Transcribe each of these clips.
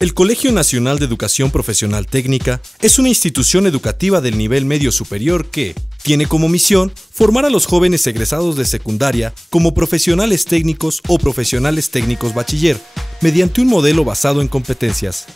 El Colegio Nacional de Educación Profesional Técnica es una institución educativa del nivel medio superior que tiene como misión formar a los jóvenes egresados de secundaria como profesionales técnicos o profesionales técnicos bachiller, mediante un modelo basado en competencias.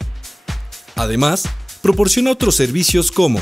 Además, proporciona otros servicios como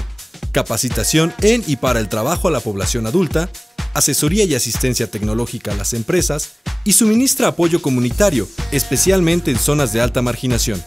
capacitación en y para el trabajo a la población adulta, asesoría y asistencia tecnológica a las empresas y suministra apoyo comunitario, especialmente en zonas de alta marginación.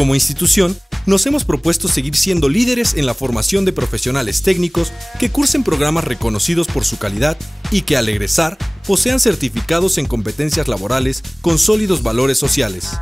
Como institución, nos hemos propuesto seguir siendo líderes en la formación de profesionales técnicos que cursen programas reconocidos por su calidad y que al egresar posean certificados en competencias laborales con sólidos valores sociales.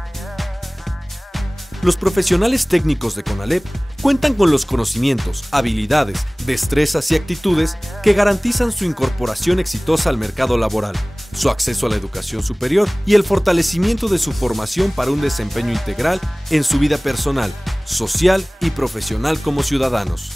Los profesionales técnicos de CONALEP cuentan con los conocimientos, habilidades, destrezas y actitudes que garantizan su incorporación exitosa al mercado laboral, su acceso a la educación superior y el fortalecimiento de su formación para un desempeño integral en su vida personal, social y profesional como ciudadanos.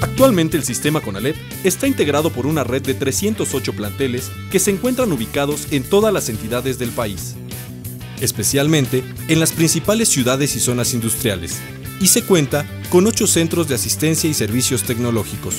Actualmente el sistema CONALEP está integrado por una red de 308 planteles que se encuentran ubicados en todas las entidades del país especialmente en las principales ciudades y zonas industriales, y se cuenta con ocho centros de asistencia y servicios tecnológicos.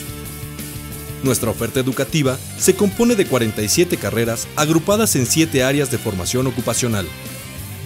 Nuestra oferta educativa se compone de 47 carreras agrupadas en 7 áreas de formación ocupacional.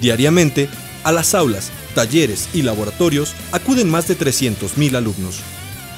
Diariamente, a las aulas, talleres y laboratorios acuden más de 300.000 alumnos.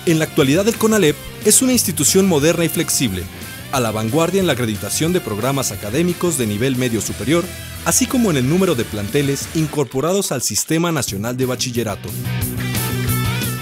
En la actualidad el CONALEP es una institución moderna y flexible, a la vanguardia en la acreditación de programas académicos de nivel medio superior, así como en el número de planteles incorporados al Sistema Nacional de Bachillerato.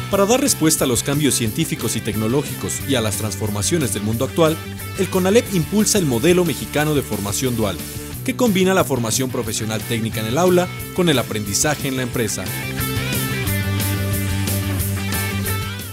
Para dar respuesta a los cambios científicos y tecnológicos y a las transformaciones del mundo actual, el CONALEP impulsa el modelo mexicano de formación dual, que combina la formación profesional técnica en el aula con el aprendizaje en la empresa.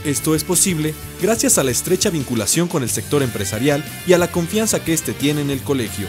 Esto es posible gracias a la estrecha vinculación con el sector empresarial y a la confianza que éste tiene en el colegio.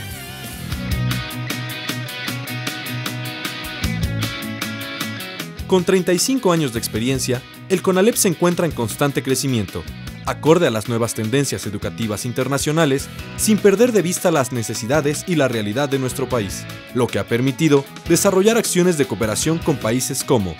Con 35 años de experiencia, el CONALEP se encuentra en constante crecimiento, acorde a las nuevas tendencias educativas internacionales, sin perder de vista las necesidades y la realidad de nuestro país, lo que ha permitido desarrollar acciones de cooperación con países como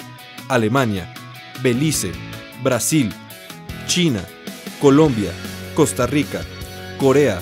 Alemania, Belice, Brasil, China, Colombia, Costa Rica, Corea,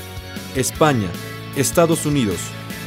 España, Estados Unidos,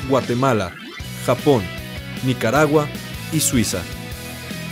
Guatemala, Japón, Nicaragua y Suiza.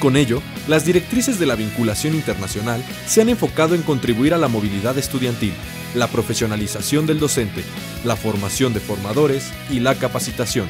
Con ello, las directrices de la vinculación internacional se han enfocado en contribuir a la movilidad estudiantil, la profesionalización del docente, la formación de formadores y la capacitación.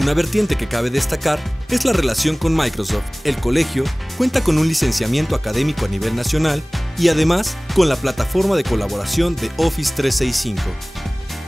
Una vertiente que cabe destacar es la relación con Microsoft. El colegio cuenta con un licenciamiento académico a nivel nacional y además con la plataforma de colaboración de Office 365.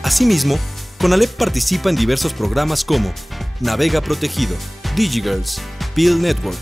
Asimismo, Conalep participa en diversos programas como Navega Protegido, DigiGirls, Build Network,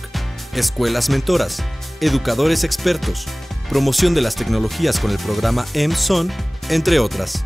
Escuelas Mentoras, Educadores Expertos, promoción de las tecnologías con el programa MSON, entre otras.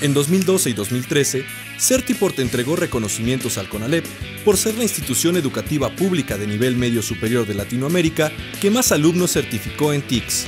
En 2012 y 2013, Certiport entregó reconocimientos al CONALEP por ser la institución educativa pública de nivel medio superior de Latinoamérica que más alumnos certificó en TICS.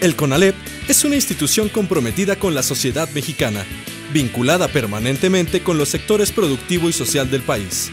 El CONALEP es una institución comprometida con la sociedad mexicana, vinculada permanentemente con los sectores productivo y social del país.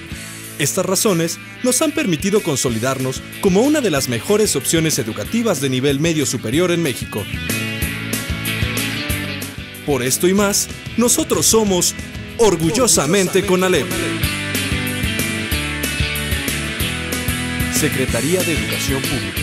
Estas razones nos han permitido consolidarnos como una de las mejores opciones educativas de nivel medio superior en México. Por esto y más, nosotros somos orgullosamente CONALEP. Secretaría de Educación Pública.